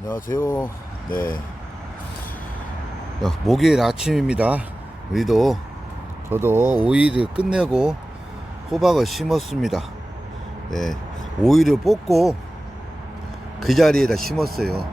안녕하세요. 네. 야, 목요일 아침입니다. 우리도 저도 오이를 끝내고 호박을 심었습니다. 네. 오이를 뽑고 그 자리에다 심었어요.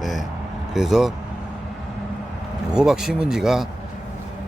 네. 그래서 호박 심은 지가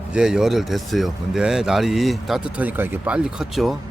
이제 열흘 됐어요. 근데 날이 따뜻하니까 이게 빨리 컸죠.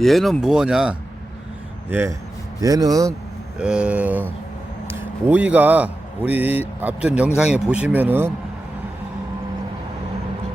얘는 무엇냐? 예. 얘는 어, 오이가 우리 앞전 영상에 보시면은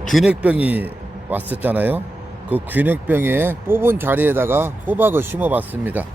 균핵병이 왔었잖아요. 그 균핵병에 뽑은 자리에다가 호박을 심어 봤습니다.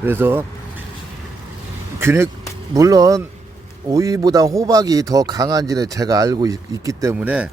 그래서 균핵 물론 오이보다 호박이 더 강한지를 제가 알고 있, 기 때문에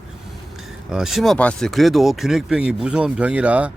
어, 심어 봤어요. 그래도 균핵병이 무서운 병이라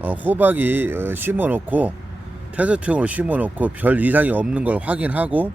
어, 호박이 어, 심어 놓고 테스트용으로 심어 놓고 별 이상이 없는 걸 확인하고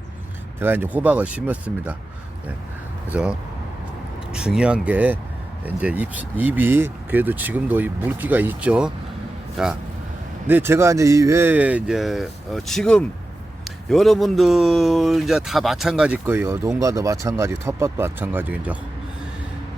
제가 이제 호박을 심었습니다. 네. 그래서 중요한 게 이제 입, 입이 그래도 지금도 이 물기가 있죠. 자, 근데 제가 이제 이 외에 이제 어, 지금 여러분들 이제 다 마찬가지일 거예요. 농가도 마찬가지, 텃밭도 마찬가지 이제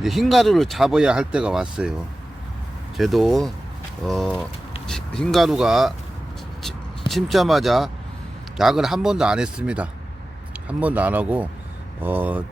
이제 흰가루를 잡아야 할 때가 왔어요. 저도 어 치- 흰가루가 치- 심자마자 약을 한 번도 안 했습니다. 한 번도 안 하고 어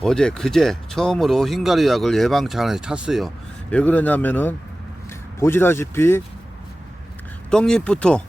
어제 그제 처음으로 흰가루 약을 예방 차원에서 탔어요. 왜 그러냐면은 보시다시피 떡잎부터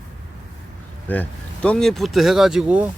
네 떡잎부터 해가지고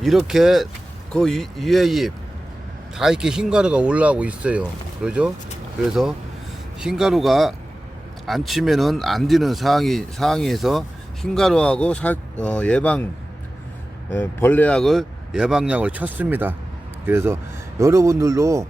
이렇게 그 위- 위에 잎 다 이렇게 흰가루가 올라오고 있어요. 그러죠? 그래서 흰가루가 안 치면은 안 되는 상황이 상황에서 흰가루하고 살, 어, 예방 예, 벌레약을 예방약을 쳤습니다. 그래서 여러분들도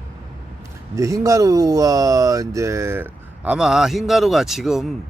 이제 흰가루와 이제 아마 흰가루가 지금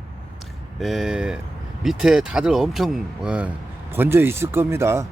예, 밑에 다들 엄청 예, 번져 있을 겁니다.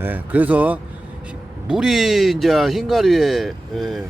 예, 그래서 히- 물이 이제 흰가루에 예,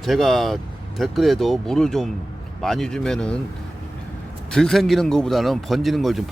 제가 댓글에도 물을 좀 많이 주면은 들 생기는 것보다는 번지는 걸 좀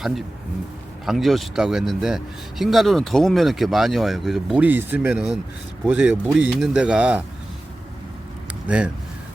방지할 수 있다고 했는데 흰 가루는 더우면 이렇게 많이 와요. 그래서 물이 있으면은 보세요. 물이 있는 데가 네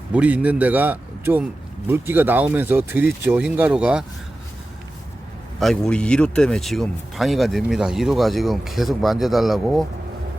물이 있는 데가 좀 물기가 나오면서 들있죠 흰 가루가 아이고 우리 이루 때문에 지금 방해가 됩니다. 이루가 지금 계속 만져달라고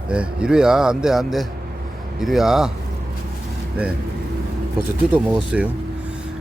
네 이루야 안돼 안돼 이루야 네 벌써 뜯어 먹었어요.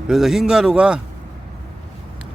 그래서 흰 가루가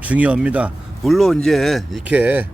중요합니다. 물론 이제 이렇게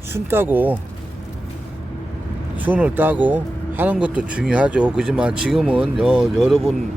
순 따고 손을 따고 하는 것도 중요하죠. 그지만 지금은 여, 여러분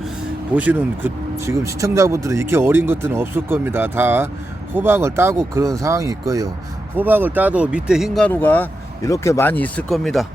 보시는 그 지금 시청자분들은 이렇게 어린 것들은 없을 겁니다. 다 호박을 따고 그런 상황이 있고요. 호박을 따도 밑에 흰가루가 이렇게 많이 있을 겁니다.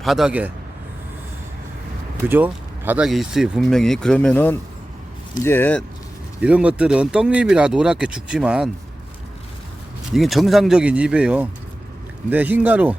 바닥에. 그죠? 바닥에 있어요, 분명히. 그러면은 이제 이런 것들은 떡잎이라 노랗게 죽지만 이게 정상적인 잎이에요. 근데 흰가루,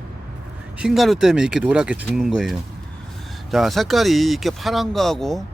흰가루 때문에 이렇게 노랗게 죽는 거예요. 자, 색깔이 이렇게 파란 거하고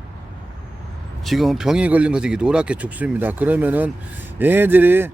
지금 병이 걸린 것이 노랗게 죽습니다. 그러면은 얘네들이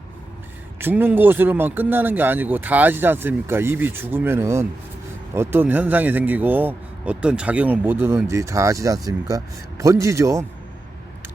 죽는 것으로만 끝나는 게 아니고 다 아시지 않습니까? 입이 죽으면은 어떤 현상이 생기고 어떤 작용을 못 하는지 다 아시지 않습니까? 번지죠.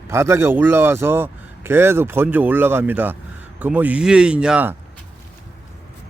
바닥에 올라와서 계속 번져 올라갑니다. 그러면 위에 있냐?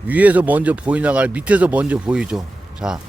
위에서 먼저 보이나가 밑에서 먼저 보이죠. 자.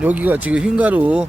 여기가 지금 흰가루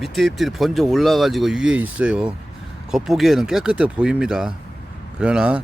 밑에 잎들이 번져 올라가지고 위에 있어요. 겉보기에는 깨끗해 보입니다. 그러나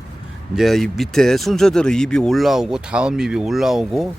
이제 이 밑에 순서대로 잎이 올라오고 다음 잎이 올라오고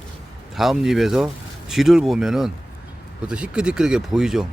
다음 잎에서 뒤를 보면은 그것도 희끗희끗하게 보이죠.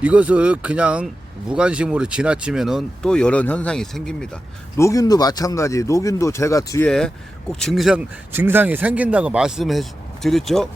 이것을 그냥 무관심으로 지나치면은 또 이런 현상이 생깁니다. 노균도 마찬가지. 노균도 제가 뒤에 꼭 증상 증상이 생긴다고 말씀해 드렸죠.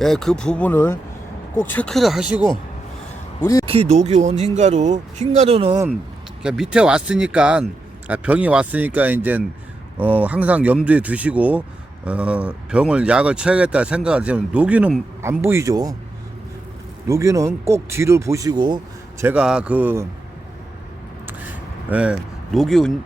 예, 그 부분을 꼭 체크를 하시고 우리 특히 노균 흰가루 흰가루는 밑에 왔으니까 아, 병이 왔으니까 이제 어, 항상 염두에 두시고 어, 병을 약을 쳐야겠다 생각하시면 노균은 안 보이죠. 여기는 꼭 뒤를 보시고 제가 그 예, 녹이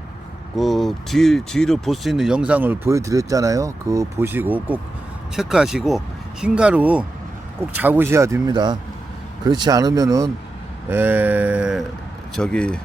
그 뒤, 뒤를 볼 수 있는 영상을 보여드렸잖아요. 그 보시고 꼭 체크하시고 흰가루 꼭 잡으셔야 됩니다. 그렇지 않으면은 에 저기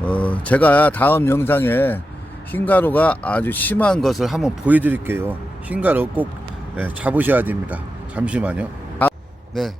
어 제가 다음 영상에 흰가루가 아주 심한 것을 한번 보여드릴게요. 흰가루 꼭 예, 잡으셔야 됩니다. 잠시만요. 아, 네,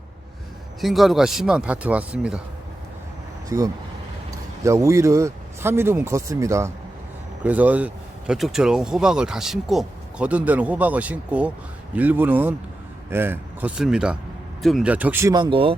흰가루가 심한 밭에 왔습니다. 지금 야 오이를 3일이면 걷습니다. 그래서 저쪽처럼 호박을 다 심고 거둔 데는 호박을 심고 일부는 예, 걷습니다. 좀 이제 적심한 거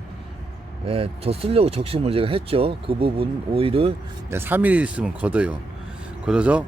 예, 저 쓰려고 적심을 제가 했죠. 그 부분 오이를 예, 3일 있으면 걷어요. 그래서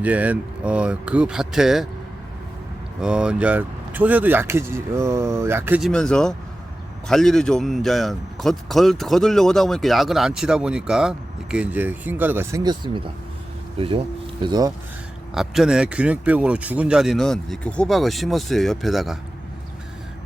이제 어, 그 밭에 어, 이제 초세도 약해지 어, 약해지면서 관리를 좀 이제 거, 거, 거들려고 하다 보니까 약을 안 치다 보니까 이렇게 이제 흰가루가 생겼습니다. 그죠? 그래서 앞전에 균핵병으로 죽은 자리는 이렇게 호박을 심었어요. 옆에다가.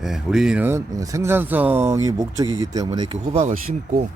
예, 우리는 생산성이 목적이기 때문에 이렇게 호박을 심고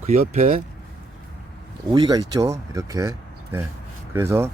그 옆에 오이가 있죠. 이렇게. 네. 그래서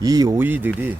이 오이들이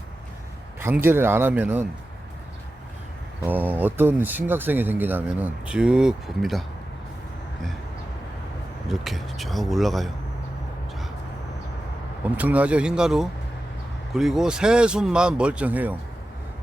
방제를 안 하면은 어, 어떤 심각성이 생기냐면은 쭉 봅니다. 예. 이렇게 쭉 올라가요. 자, 엄청나죠 흰가루. 그리고 새순만 멀쩡해요.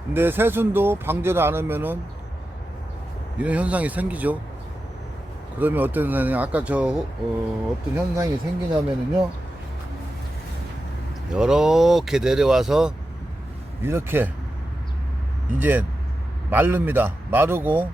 근데 새순도 방제를 안 하면은 이런 현상이 생기죠. 그러면 어떤 현상이 아까 저 어, 어떤 현상이 생기냐면은요. 이렇게 내려와서 이렇게 이제 마릅니다. 마르고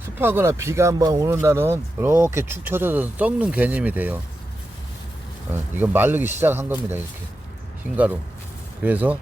습하거나 비가 한번 오는 날은 이렇게 축 처져서 썩는 개념이 돼요. 어, 이건 마르기 시작한 겁니다. 이렇게 흰가루. 그래서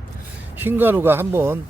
흰가루가 한번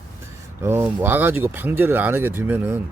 어, 와가지고 방제를 안 하게 되면은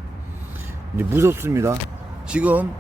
이제 무섭습니다. 지금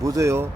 보세요.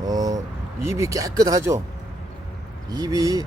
어, 입이 깨끗하죠. 입이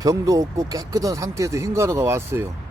병도 없고 깨끗한 상태에서 흰가루가 왔어요.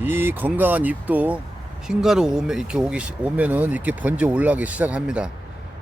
이 건강한 잎도 흰가루 오면 이렇게 오기 시- 오면은 이렇게 번져 올라가기 시작합니다.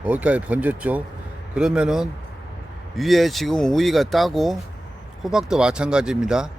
여기까지 번졌죠. 그러면은 위에 지금 오이가 따고 호박도 마찬가지입니다.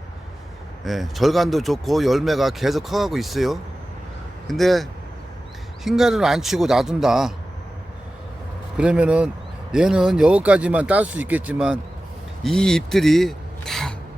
예, 절간도 좋고 열매가 계속 커가고 있어요. 근데 흰가루를 안 치고 놔둔다. 그러면은 얘는 여기까지만 딸 수 있겠지만 이 잎들이 다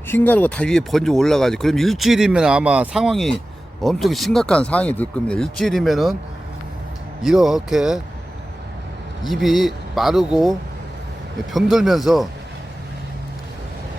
흰 가루가 다 위에 번져 올라가지. 그럼 일주일이면 아마 상황이 엄청 심각한 상황이 될 겁니다. 일주일이면은 이렇게 입이 마르고 병들면서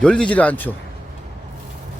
열리질 않죠.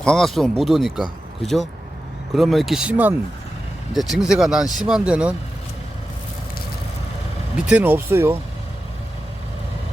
광합성을 못 오니까. 그죠? 그러면 이렇게 심한, 이제 증세가 난 심한 데는 밑에는 없어요.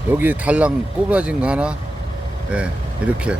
여기 달랑 꼬부라진 거 하나, 예, 이렇게.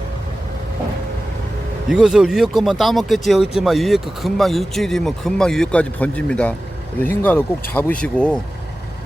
이것을 위에 것만 따먹겠지 하겠지만 위에 거 금방 일주일이면 금방 위에까지 번집니다. 그래서 흰가루 꼭 잡으시고,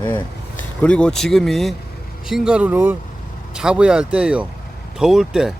예. 그리고 지금이 흰가루를 잡아야 할 때예요. 더울 때.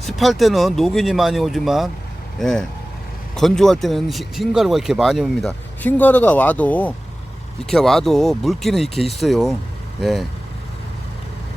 습할 때는 녹균이 많이 오지만, 예. 건조할 때는 흰- 흰가루가 이렇게 많이 옵니다. 흰가루가 와도, 이렇게 와도 물기는 이렇게 있어요. 예.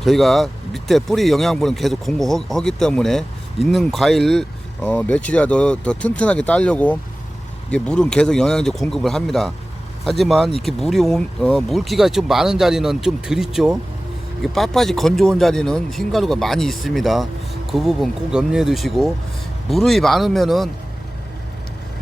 저희가 밑에 뿌리 영양분은 계속 공급하기 때문에 있는 과일 어, 며칠이라도 더 튼튼하게 따려고 이게 물은 계속 영양제 공급을 합니다. 하지만 이렇게 물이 온- 어, 물기가 좀 많은 자리는 좀 덜 있죠. 이게 빳빳이 건조한 자리는 흰가루가 많이 있습니다. 그 부분 꼭 염려해 두시고 물이 많으면은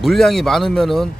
물량이 많으면은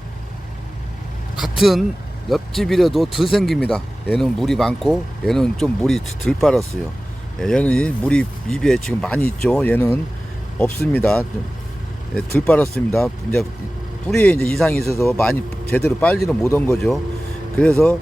같은 옆집이라도 덜 생깁니다. 얘는 물이 많고 얘는 좀 물이 덜 빨았어요. 예, 얘는 이 물이 입에 지금 많이 있죠. 얘는 없습니다. 좀, 예, 덜 빨았습니다. 이제 뿌리에 이제 이상이 있어서 많이 제대로 빨지는 못한 거죠. 그래서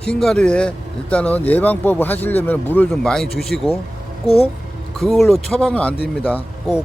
흰가루에 일단은 예방법을 하시려면 물을 좀 많이 주시고 꼭 그걸로 처방은 안 됩니다. 꼭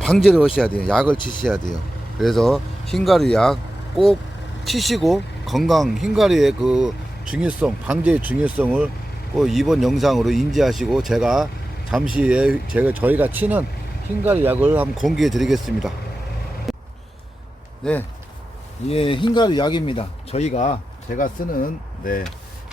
방제를 하셔야 돼요. 약을 치셔야 돼요. 그래서 흰가루 약 꼭 치시고 건강 흰가루의 그 중요성, 방제의 중요성을 꼭 이번 영상으로 인지하시고 제가 잠시 후에 제가 저희가 치는 흰가루 약을 한번 공개해 드리겠습니다. 네, 이게 흰가루 약입니다. 저희가 제가 쓰는 네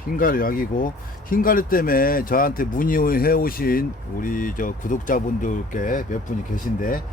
흰가루 약이고 흰가루 때문에 저한테 문의해 오신 우리 저 구독자분들께 몇 분이 계신데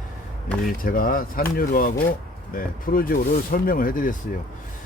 이 제가 산유로하고 네, 프로지오를 설명을 해드렸어요.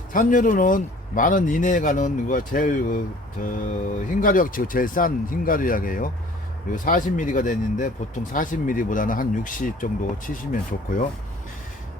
산유로는 만원 이내에 가는 제일 그, 저 흰가루약 치고 제일 싼 흰가루 약이에요. 그리고 40ml가 되는데 보통 40ml보다는 한 60 정도 치시면 좋고요.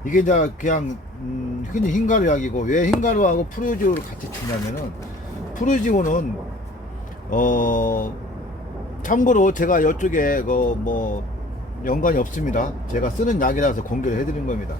이게 이제 그냥 음, 흔히 흰가루약이고 왜 흰가루하고 프로지오를 같이 치냐면은 프로지오는 어 참고로 제가 이쪽에 그뭐 연관이 없습니다. 제가 쓰는 약이라서 공개를 해드린 겁니다.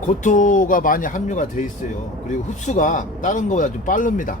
고토가 많이 함유가 돼 있어요. 그리고 흡수가 다른 것보다 좀 빠릅니다.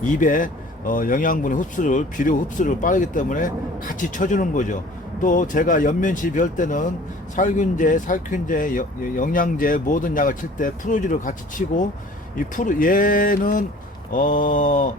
입에 어, 영양분의 흡수를 비료 흡수를 빠르기 때문에 같이 쳐주는 거죠. 또 제가 연면시 별 때는 살균제, 살균제, 여- 영양제 모든 약을 칠 때 프로지를 같이 치고 이 프로 얘는 어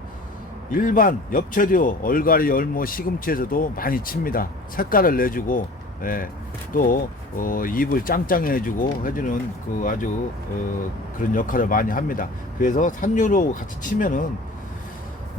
일반 엽채류, 얼갈이, 열무, 시금치에서도 많이 칩니다. 색깔을 내주고 예, 또 어, 입을 짱짱해주고 해주는 그 아주 어, 그런 역할을 많이 합니다. 그래서 산유로 같이 치면은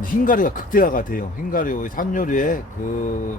흰가루가 극대화가 돼요. 흰가루 산유류의 그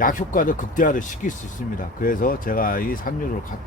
약 효과를 극대화를 시킬 수 있습니다. 그래서 제가 이 산유를 가,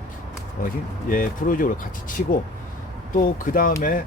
어, 흰- 예, 프로지오를 같이 치고 또 그 다음에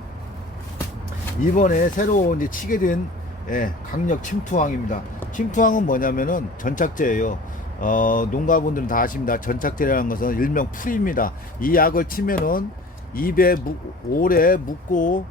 이번에 새로 이제 치게 된 예, 강력 침투항입니다. 침투항은 뭐냐면은 전착제예요. 어, 농가분들은 다 아십니다. 전착제라는 것은 일명 풀입니다. 이 약을 치면은 입에 무, 오래 묵고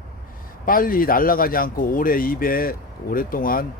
빨리 날아가지 않고 오래 입에 오랫동안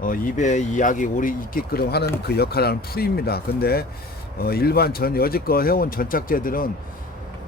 어, 입에 이 약이 오래 있게끔 하는 그 역할을 하는 풀입니다. 근데 어, 일반 전 여지껏 해온 전착제들은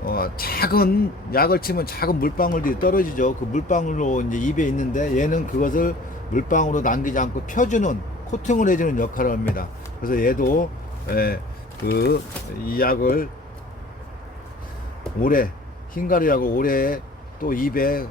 어, 작은 약을 치면 작은 물방울들이 떨어지죠. 그 물방울로 이제 입에 있는데 얘는 그것을 물방울로 남기지 않고 펴주는 코팅을 해주는 역할을 합니다. 그래서 얘도 예, 그이 약을 오래 흰가루 약을 오래 또 입에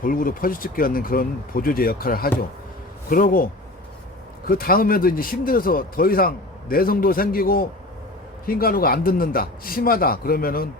골고루 있게 하는 그런 보조제 역할을 하죠. 그러고 그 다음에도 이제 힘들어서 더 이상 내성도 생기고 흰가루가 안 듣는다. 심하다. 그러면은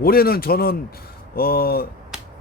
올해는 저는 어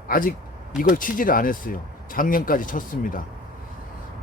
아직 이걸 치지를 안 했어요. 작년까지 쳤습니다.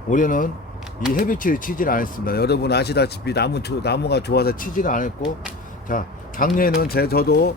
올해는 이 헤비치를 치지를 안 했습니다. 여러분 아시다시피 나무 조- 나무가 좋아서 치지를 안 했고 자 작년에는 제 저도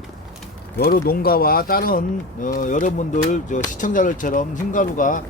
여러 농가와 다른 어, 여러분들 저 시청자들처럼 흰가루가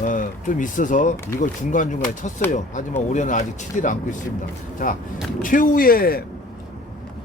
어, 좀 있어서 이걸 중간중간에 쳤어요. 하지만 올해는 아직 치지를 않고 있습니다. 자, 최후의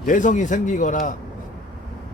내성이 생기거나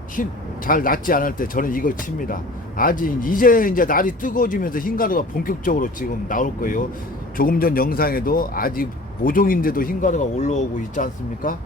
힘, 잘 낫지 않을 때 저는 이걸 칩니다. 아직 이제 이제 날이 뜨거워지면서 흰가루가 본격적으로 지금 나올 거예요. 조금 전 영상에도 아직 모종인데도 흰가루가 올라오고 있지 않습니까?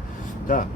자,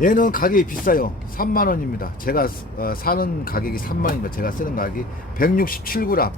얘는 가격이 비싸요. 3만 원입니다. 제가 어, 사는 가격이 3만 원입니다. 제가 쓰는 가격이 167g.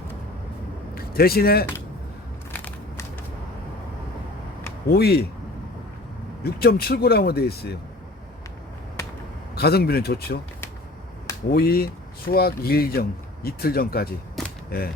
대신에 오이 6.7g으로 되어 있어요. 가성비는 좋죠. 오이 수확 2일 전, 이틀 전까지. 예.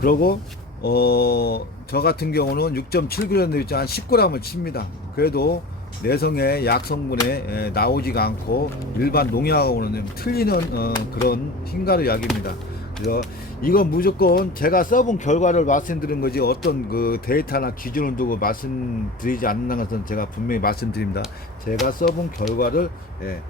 그러고 어, 저 같은 경우는 6.7g 되어 있죠. 한 10g을 칩니다. 그래도 내성의 약 성분에 예, 나오지가 않고 일반 농약하고는 좀 틀리는 어, 그런 흰가루 약입니다. 그래서 이건 무조건 제가 써본 결과를 말씀드린 거지 어떤 그 데이터나 기준을 두고 말씀드리지 않는 것은 제가 분명히 말씀드립니다. 제가 써본 결과를 예,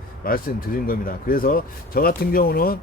말씀드린 겁니다. 그래서 저 같은 경우는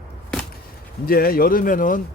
이제 여름에는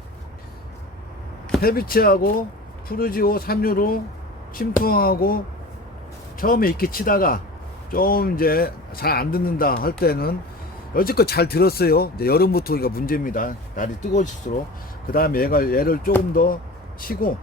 헤비치하고 푸르지오 산유로 침투하고 처음에 이렇게 치다가 좀 이제 잘 안 듣는다 할 때는 여지껏 잘 들었어요. 이제 여름부터 이가 문제입니다. 날이 뜨거워질수록 그 다음에 얘가 얘를 조금 더 치고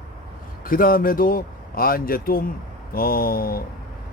그 다음에도 아 이제 좀 어,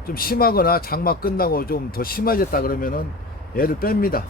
좀 심하거나 장마 끝나고 좀 더 심해졌다 그러면은 얘를 뺍니다.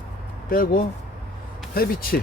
빼고 헤비치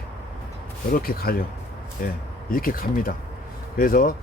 이렇게 가요. 예, 이렇게 갑니다. 그래서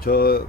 저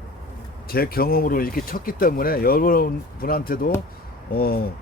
제 경험으로 이렇게 쳤기 때문에 여러분한테도 어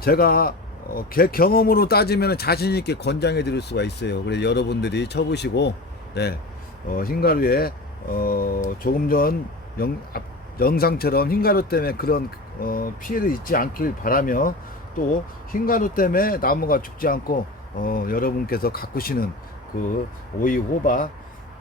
제가 어, 제 경험으로 따지면 자신 있게 권장해 드릴 수가 있어요. 그래 여러분들이 쳐보시고 네, 어, 흰가루에 어, 조금 전 영, 앞, 영상처럼 흰가루 때문에 그런 어, 피해를 있지 않길 바라며 또 흰가루 때문에 나무가 죽지 않고 어, 여러분께서 가꾸시는 그 오이 호박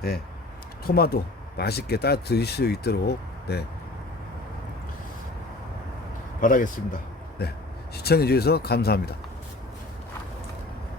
네, 토마토 맛있게 따 드실 수 있도록 네, 바라겠습니다. 네, 시청해 주셔서 감사합니다.